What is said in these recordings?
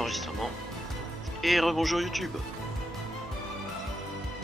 d'enregistrement. Et rebonjour YouTube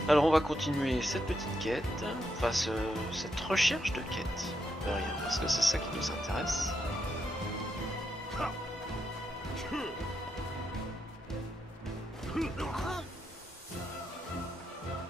Alors on va continuer cette petite quête, enfin ce- cette recherche de quête, de rien, parce que c'est ça qui nous intéresse.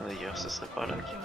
D'ailleurs, ce serait pas là qu'il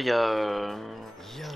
il y a euh,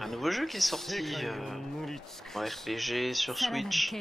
un nouveau jeu qui est sorti euh, en RPG sur Switch. Ça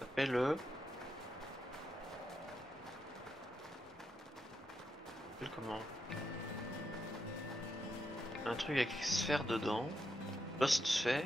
s'appelle. Euh, comment? Un truc avec sphère dedans. Lost Sphere.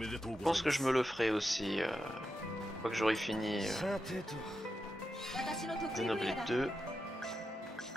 Je pense que je me le ferai aussi. Euh, une fois que j'aurai fini euh, 2.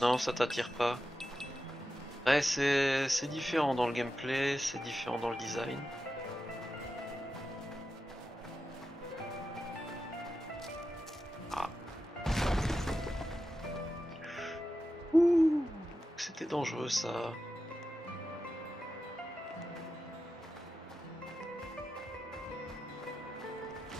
Non, ça t'attire pas. Ouais, c'est différent dans le gameplay, c'est différent dans le design. Ah. Ouh, c'était dangereux ça.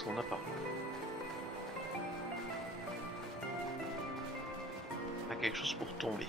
Là, qu'est-ce qu'on a par là On a quelque chose pour tomber.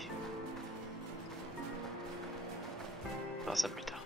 On verra ça plus tard.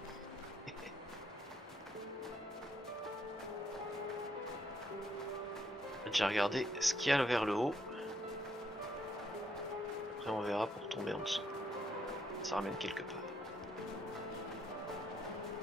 J'ai regardé ce qu'il y a vers le haut. Après on verra pour tomber en dessous. Ça ramène quelque part.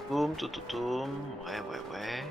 Boum, tout, tout, tout. Ouais, ouais, ouais.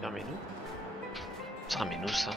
Fermez-nous. Fermez-nous ça.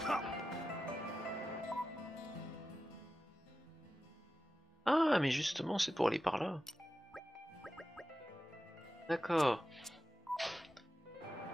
Ah, mais justement, c'est pour aller par là. D'accord.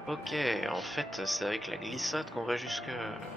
Ok, en fait, c'est avec la glissade qu'on va jusque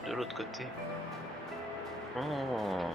de l'autre côté. Oh.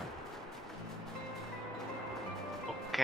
Ok.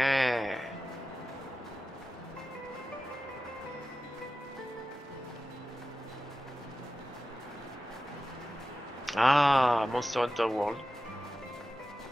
Ah, Monster Hunter World.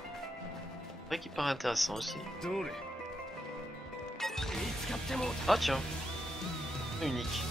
C'est vrai qu'il paraît intéressant aussi. Ah tiens. Unique.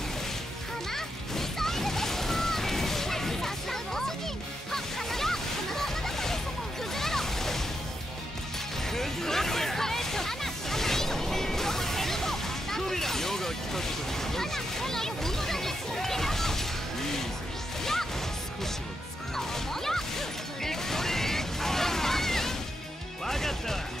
我がった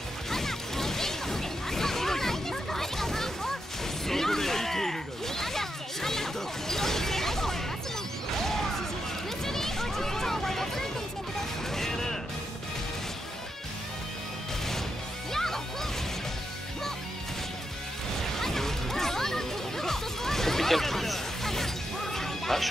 Nicht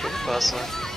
aufpassen.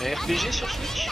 RPG sur Switch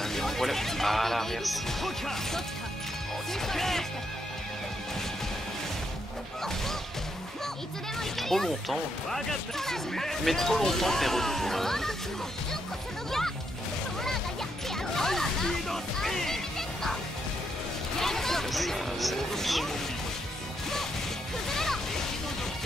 Allez, on voit la... Voilà, merci. Trop longtemps. Mais trop longtemps, mais retour. Ça, ça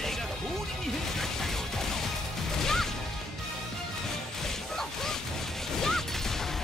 命令が氷に変化したようだの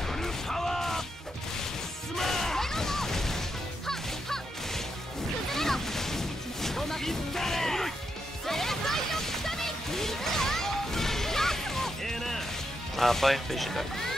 フルパワースマー崩れろいったれあー、pai, fez de novo.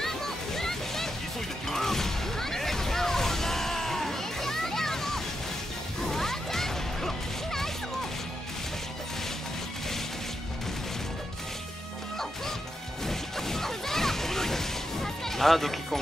Ah, Donkey Kong.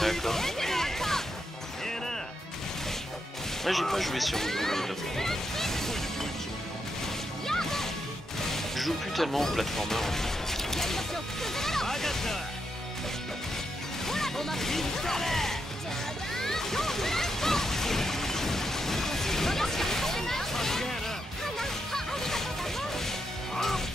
D'accord. Ouais, j'ai pas joué sur Wii. Je joue plus tellement au platformer. en fait.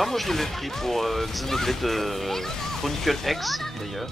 Ah, moi je l'avais pris pour euh, Xenoblade euh, Chronicle X d'ailleurs.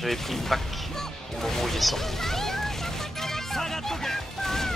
J'avais pris le pack au moment où il est sorti.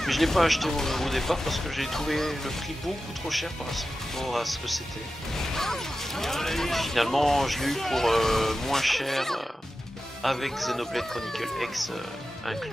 Mais je l'ai pas acheté au, départ parce que j'ai trouvé le prix beaucoup trop cher par rapport à ce que c'était. Finalement, je l'ai eu pour euh, moins cher avec Xenoblade Chronicle X inclus.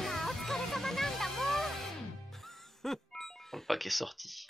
Qui est sorti.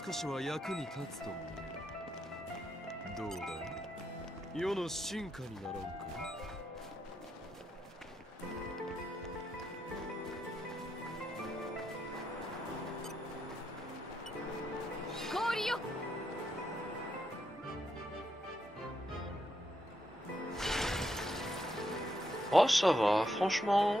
Oh ça va, franchement,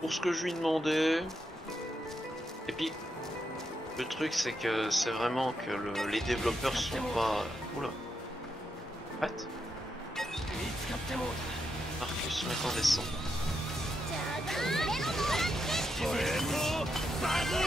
pour ce que je lui demandais. Et puis le truc c'est que c'est vraiment que le, les développeurs sont pas... Oula What? Marcus, maintenant descend.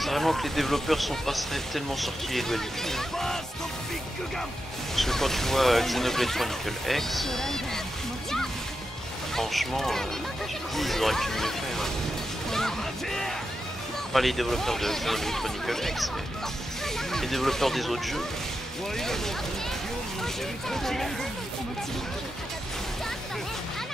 C'est vraiment que les développeurs sont pas tellement sortis les doigts du cul. Parce que quand tu vois euh, Xenoblade Chronicle X, franchement, euh, ils auraient pu mieux faire. Hein pas les développeurs de Chronicle X, mais les développeurs des autres jeux.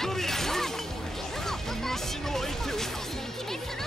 Mmh. の相手を決めする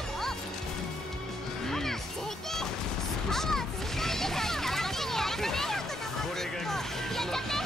やっちゃって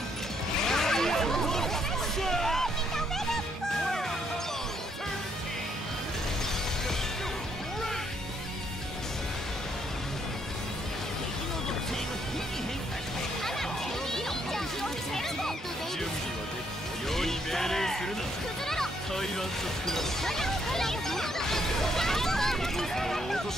ランス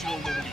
ーンは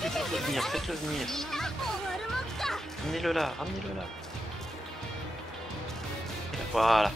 Faites-le venir, faites-le venir. Ramenez-le là, ramenez-le là. Voilà.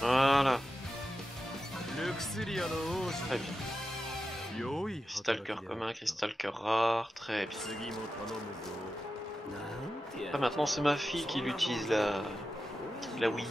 Voilà. Très bien. Crystal cœur commun, cristal cœur rare, très bien. Maintenant c'est ma fille qui l'utilise la... la Wii.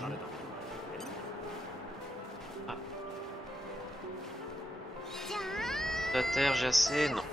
la terre, j'ai assez Non.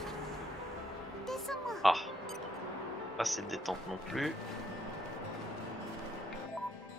Ah. Pas assez de détente non plus.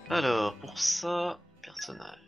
Alors, pour ça, personnage.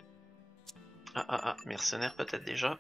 Ah ah ah, mercenaire peut-être déjà.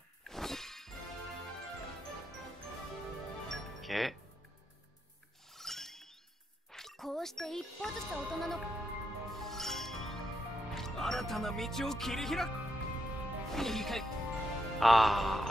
Ok. Ah,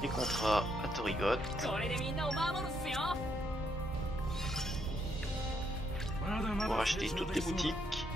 des contrats à Torigot. Pour acheter toutes les boutiques.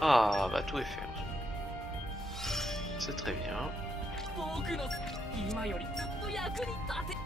Ah, bah tout est fait. C'est très bien. 僕の今よりずっと役に立て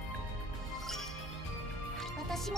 私も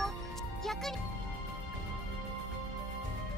役に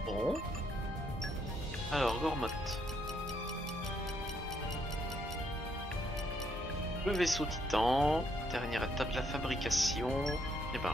Bon. Alors, Gormot. Le vaisseau titan. Dernière étape de la fabrication. Et ben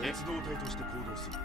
動隊として行動する。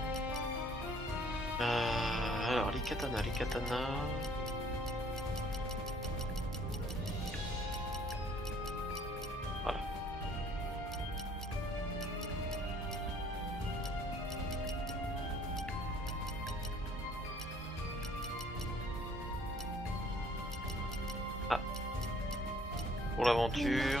pour l'aventure.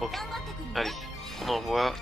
Ok, allez, on envoie.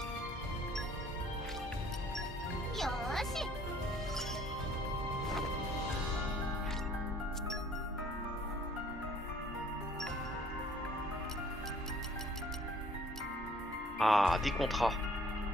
Ah, des contrats.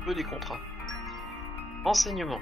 Peu des contrats. Enseignement.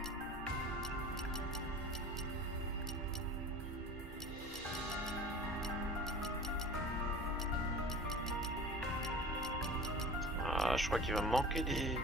manquer des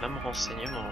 mêmes renseignements.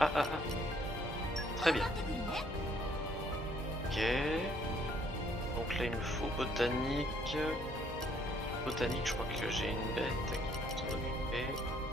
Ah ah ah. Très bien. Ok. Donc là il me faut botanique. Botanique, je crois que j'ai une bête qui peut s'en occuper.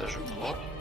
Maîtrisée, ça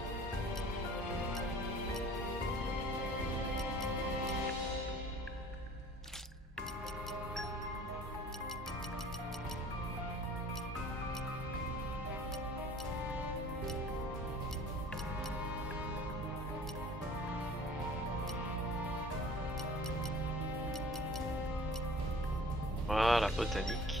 jardin botanique.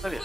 Très bien.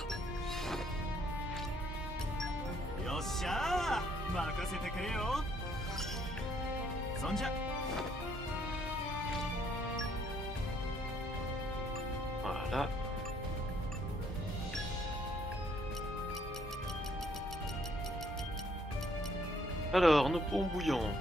Alors, nos ponts bouillants.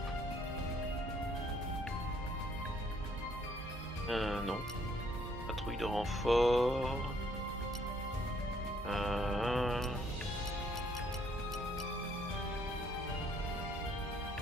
Euh...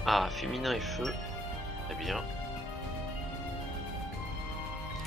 Ah, féminin et feu. Très bien.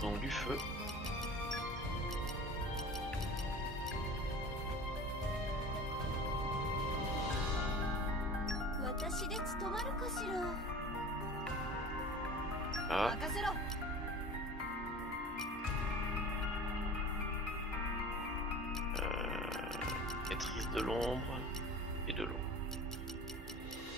Donc du feu. de l'ombre et de l'eau.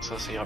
Ça, ça ira.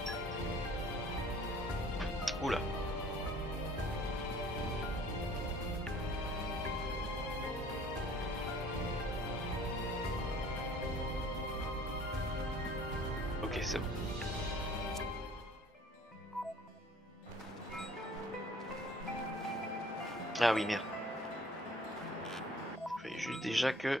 que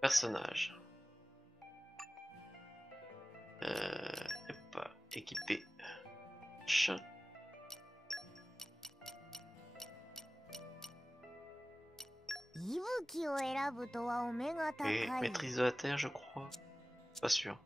personnage. Euh, équipé. Et maîtrise de la terre, je crois. Pas sûr.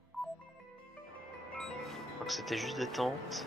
Je crois que c'était juste des tentes.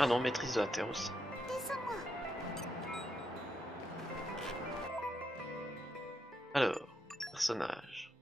Ah non, maîtrise de la terre aussi. personnage.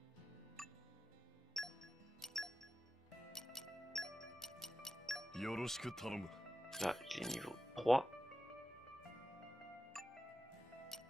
Là, il est niveau 3.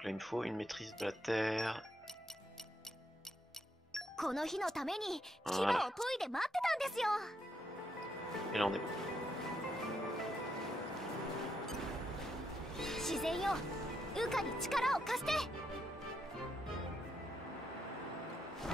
Là, il me faut une maîtrise de la terre. Voilà. Et là, on est bon.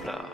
Là.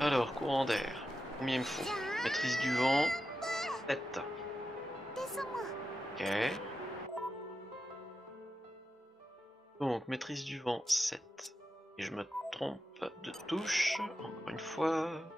Alors, courant d'air. Combien il me faut? Maîtrise du vent. 7. Ok. Donc, maîtrise du vent, 7. Et je me trompe de touche, encore une fois.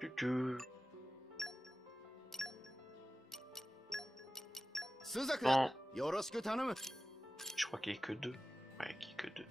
Tutu. Bon. Je crois qu'il n'y a que deux. Ouais, qu'il n'y a que deux.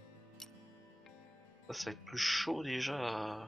Ça, va être plus chaud déjà à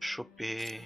choper.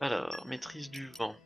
Alors, maîtrise du vent.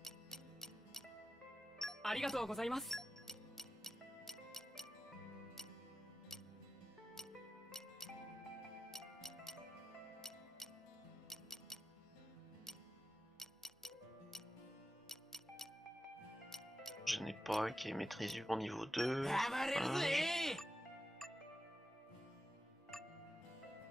Pas. Ok, maîtrise du vent niveau 2. 暴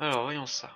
Alors, voyons ça.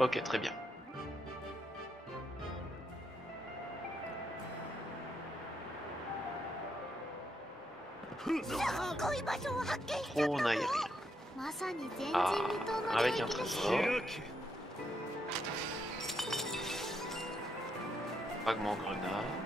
Ok, très bien. Trône aérien. Ah, avec un trésor. Fragment grenade.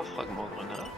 Fragments grenades.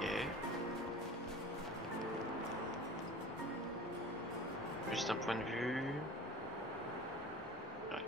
Ok. Juste un point de vue. Ouais.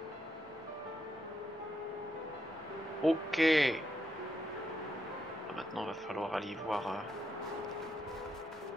Ok. Ah, maintenant, il va falloir aller voir euh,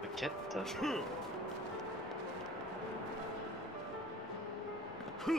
la quête. Ah.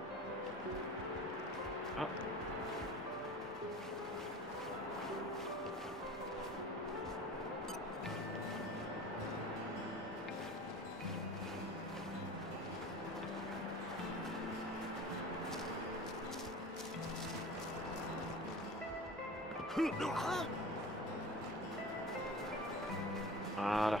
Voilà.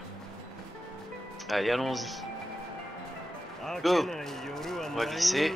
Allez, allons-y. 飽 lycée.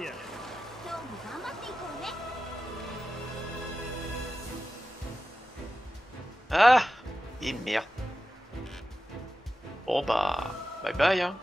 Ah Et merde. Bon bah, bye bye hein.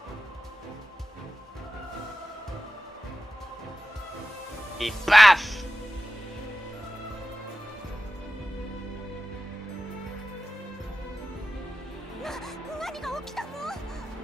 Et paf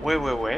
Ouais ouais ouais.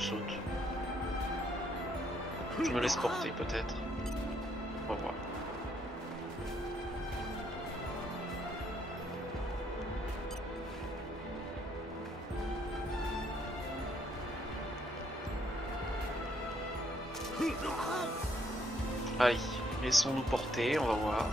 Saute. Je me laisse porter peut-être. On va voir. Allez, laissons-nous porter, on va voir.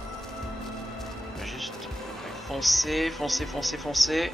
Juste foncer, foncer, foncer, foncer.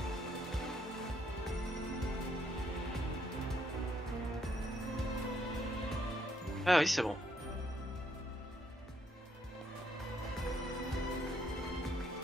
Ah oui, c'est bon.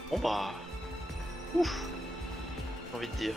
Bon bah... Ouf J'ai envie de dire.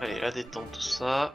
Allez, la détente, tout ça.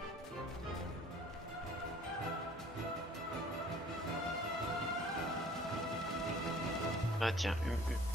Ah tiens, une.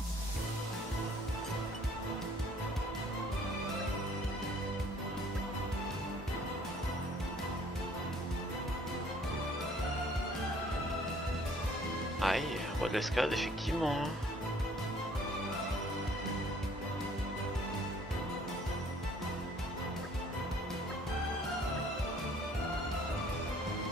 Escada, effectivement.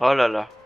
Oh là là.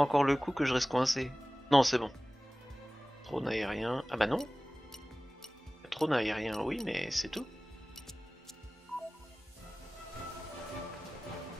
encore le coup que je reste coincé. Non, c'est bon. Trône aérien. Ah bah non. Trône aérien, oui, mais c'est tout.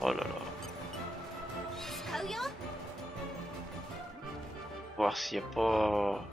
Oh là là. Voir s'il n'y a pas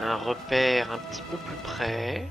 un repère un petit peu plus près.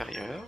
inférieur.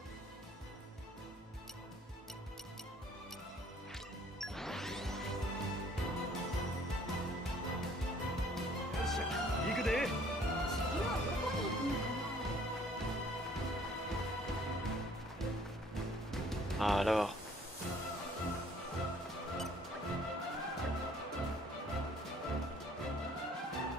Alors,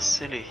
scellé.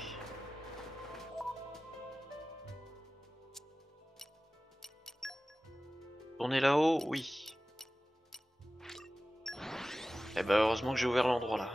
Tourner là-haut, oui. Eh ben heureusement que j'ai ouvert l'endroit là.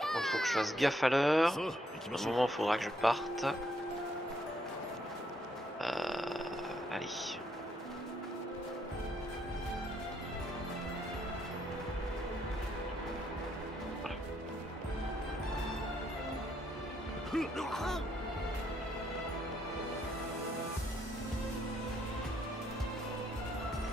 Il faut que je fasse gaffe à l'heure. À un moment, il faudra que je parte.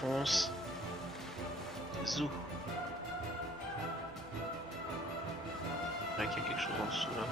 Fonce. Zou. Il y a quelque chose en dessous là.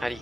Allez,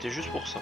c'était juste pour ça.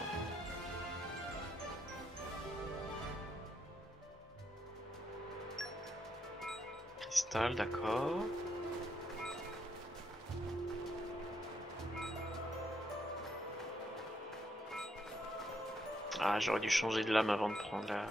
Cristal, d'accord. Ah, j'aurais dû changer de lame avant de prendre la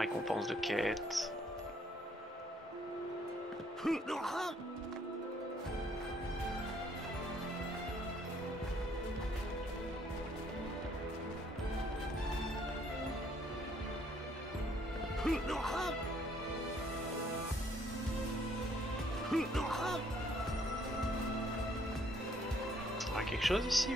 récompense de quête.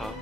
Ah,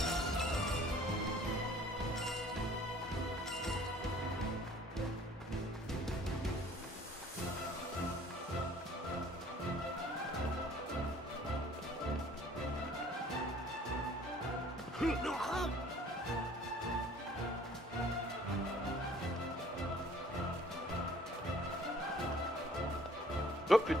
Oh putain.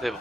C'est bon.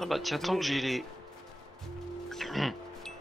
Ah bah tiens, tant que j'ai les...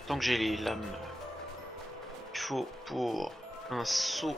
tant que j'ai les lames... Euh, il faut pour un saut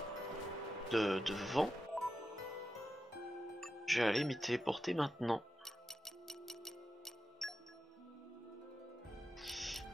de, de vent, je vais aller m'y téléporter maintenant.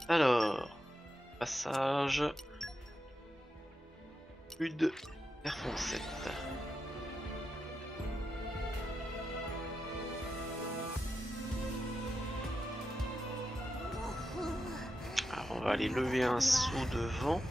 Alors, passage, Ude, Perfoncette. Alors on va aller lever un saut de vent.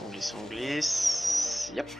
On glisse, on glisse. Yep.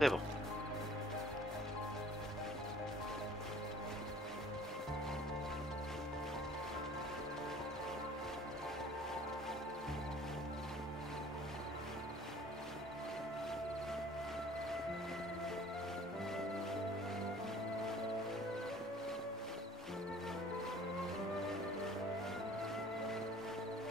C'est bon.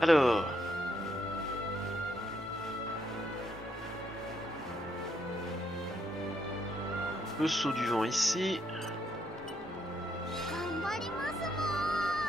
Alors. Le saut du vent ici.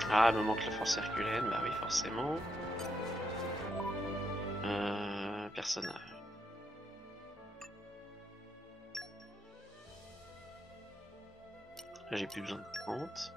Ah, il me manque la force herculéenne, bah oui, forcément. Euh, personnage. J'ai plus besoin de 30.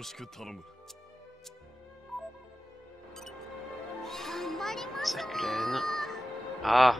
ろしく頼む頑張ります Force herculéenne. Ah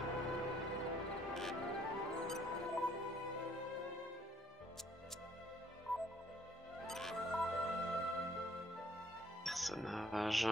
Personnage.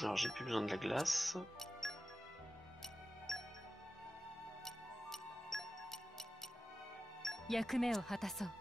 Alors j'ai plus besoin de la glace. 役目を果たそう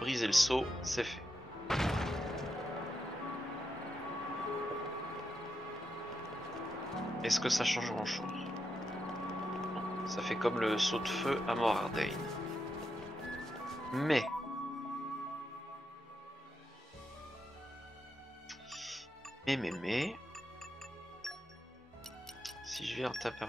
Briser le saut, c'est fait. Est-ce que ça change grand chose Ça fait comme le saut de feu à Morardain. Mais... Mais, mais, mais... Si je vais en taper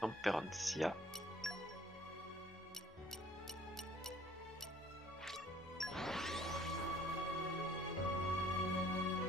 Temperantia...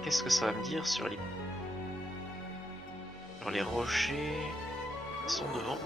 Qu'est-ce que ça va me dire sur les les rochers sont devant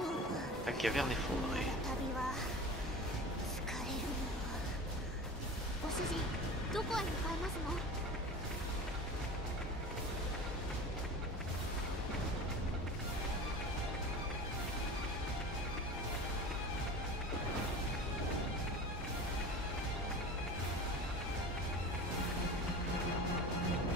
la caverne effondrée?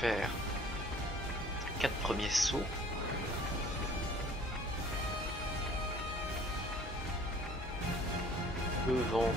Faire quatre premiers sauts. Devant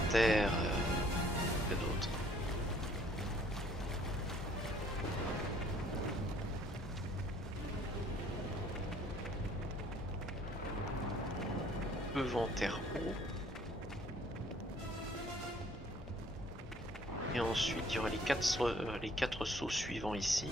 euh, les quatre sauts suivants ici.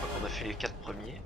Fois qu'on a fait les quatre premiers.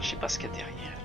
Je sais pas ce qu'il y a derrière.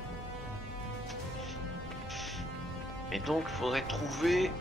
Et donc, faudrait trouver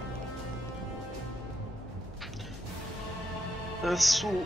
un seau,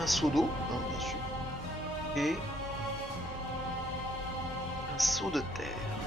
un seau d'eau, hein, bien sûr, et un seau de terre.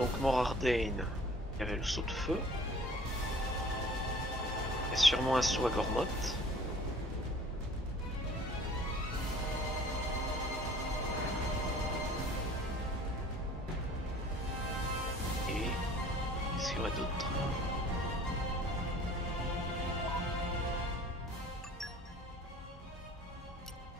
Donc Morardane, il y avait le seau de feu. A sûrement un seau à Gormotte.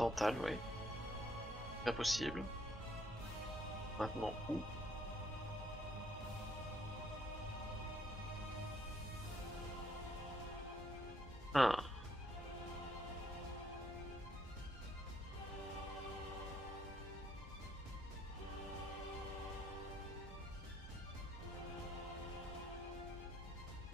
Soit Tantal, oui. Pas possible. Maintenant, où?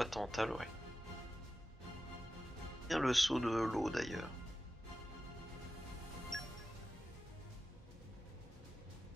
S- un seau à Tantal, ouais. Bien le seau de l'eau d'ailleurs.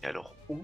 Et alors où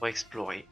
va explorer.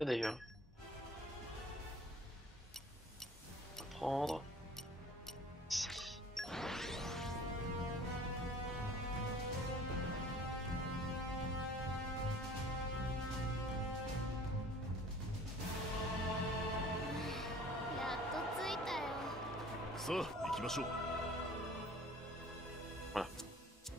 D'ailleurs. On va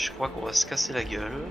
je crois qu'on va se casser la gueule.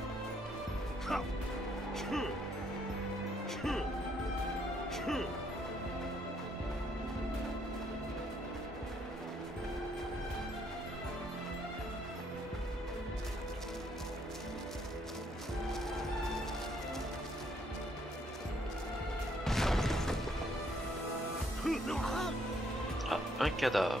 Cadavre.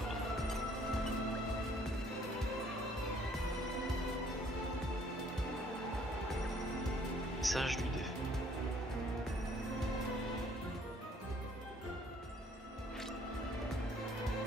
Message du défunt.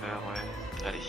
Ah ouais, allez.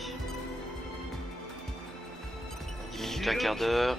10 minutes, un quart d'heure,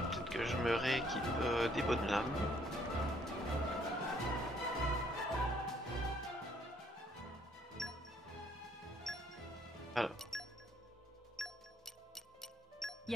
peut-être que je me rééquipe euh, des bonnes lames.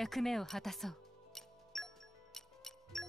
役目を果たそう。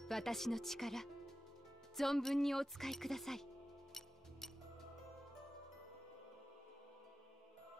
私の力存分にお使いください。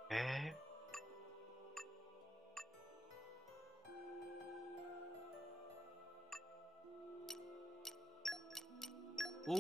えー？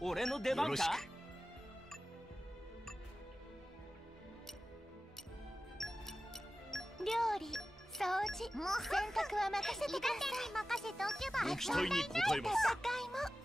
お？俺の出番か？除洗濯は任せてください。に任せておけばご期待に応えます。戦いも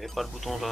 Et pas le bouton là.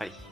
Allez.「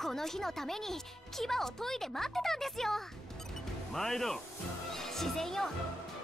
この日のために牙を研いで待ってた毎度自然よ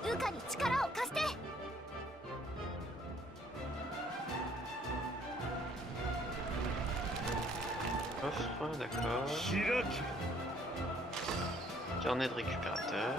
羽化に力を貸して Coffre, d'accord. 開け Carnet de récupérateur.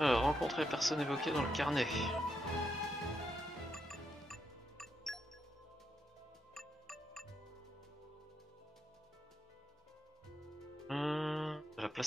Alors, rencontrer personne évoquée dans le carnet.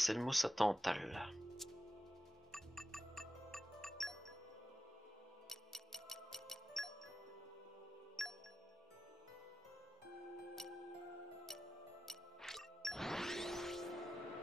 Hum, la place Elmos à Tantal.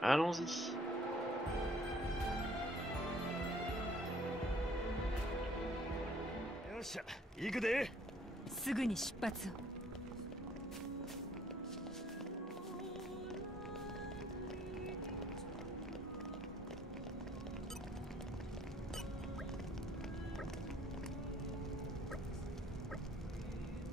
Allons-y.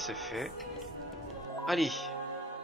C'est fait. Allez,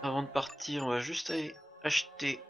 avant de partir, on va juste aller acheter,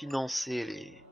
financer les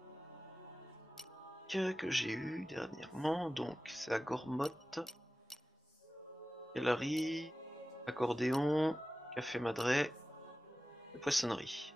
que j'ai eu dernièrement. Donc c'est à Gormotte, galerie, accordéon, café madré, poissonnerie.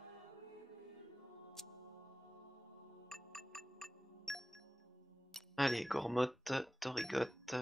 Allez, Gormotte, Torigotte.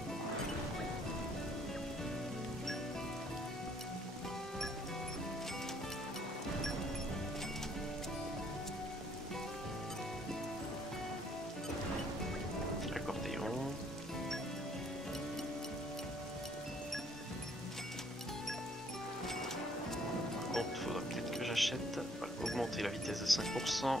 Augmenter la vitesse de 5%.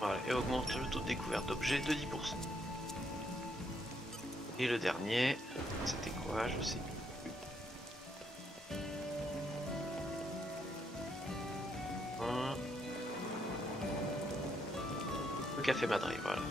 Voilà, et augmente le taux de découverte d'objets de 10%. Et le dernier, c'était quoi Je sais plus. Le café Madrid, voilà.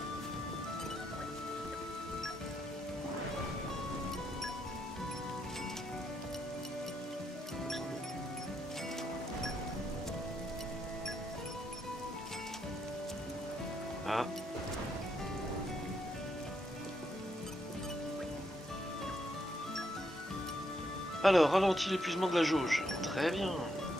Alors, ralentit l'épuisement de la jauge. Très bien.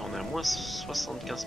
On est à moins 75%.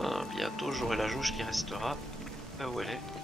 Ah, bientôt j'aurai la jauge qui restera là où elle est?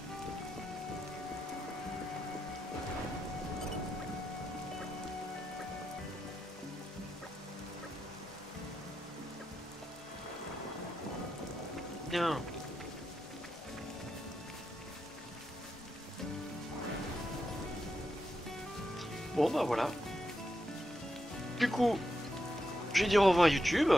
YouTube.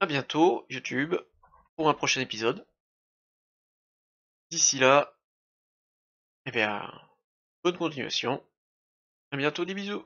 À bientôt YouTube pour un prochain épisode. D'ici là, eh bien, bonne continuation. À bientôt, des bisous.